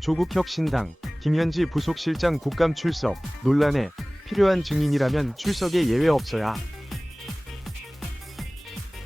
조국혁 신당 김현지 부속실장 국감 출석 논란에 필요한 증인이라면 출석에 예외 없어야.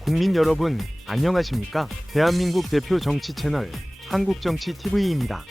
국민 여러분, 안녕하십니까? 대한민국 대표 정치 채널 한국정치TV입니다.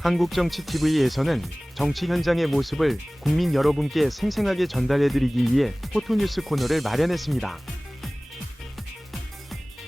한국정치TV에서는 정치 현장의 모습을 국민 여러분께 생생하게 전달해드리기 위해 포토뉴스 코너를 마련했습니다.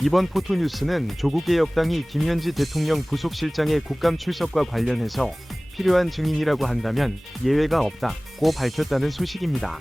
이번 포토뉴스는 조국개혁당이 김현지 대통령 부속실장의 국감 출석과 관련해서 필요한 증인이라고 한다면 예외가 없다고 밝혔다는 소식입니다.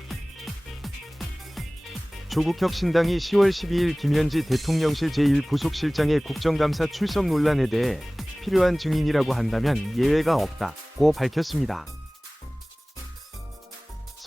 조국 혁신당이 10월 12일 김현지 대통령실 제1부속실장의 국정감사 출석 논란에 대해 필요한 증인이라고 한다면 예외가 없다고 밝혔습니다.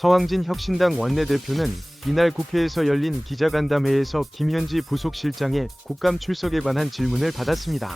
서왕진 혁신당 원내대표는 이날 국회에서 열린 기자간담회에서 김현지 부속실장의 국감 출석에 관한 질문을 받았습니다.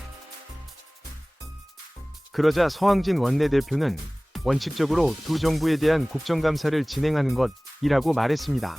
그러자 서왕진 원내대표는 원칙적으로 두 정부에 대한 국정감사를 진행하는 것이라고 말했습니다.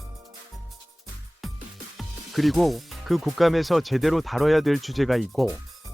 그리고 그 국감에서 제대로 다뤄야 될 주제가 있고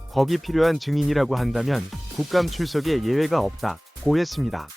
거기 필요한 증인이라고 한다면 국감 출석에 예외가 없다고 했습니다.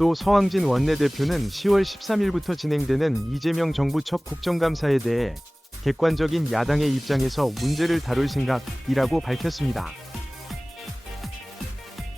또 서왕진 원내대표는 10월 13일부터 진행되는 이재명 정부 첫 국정감사에 대해 객관적인 야당의 입장에서 문제를 다룰 생각이라고 밝혔습니다.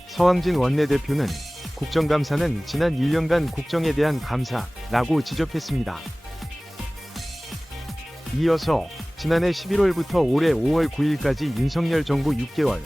서왕진 원내대표는 국정감사는 지난 1년간 국정에 대한 감사라고 지적했습니다. 이어서 지난해 11월부터 올해 5월 9일까지 윤석열 정부 6개월,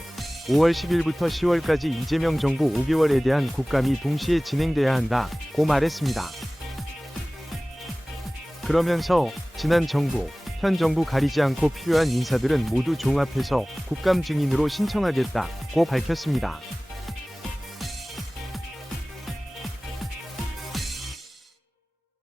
5월 10일부터 10월까지 이재명 정부 5개월에 대한 국감이 동시에 진행돼야 한다 고 말했습니다. 그러면서 지난 정부, 현 정부 가리지 않고 필요한 인사들은 모두 종합해서 국감 증인으로 신청하겠다 고 밝혔습니다.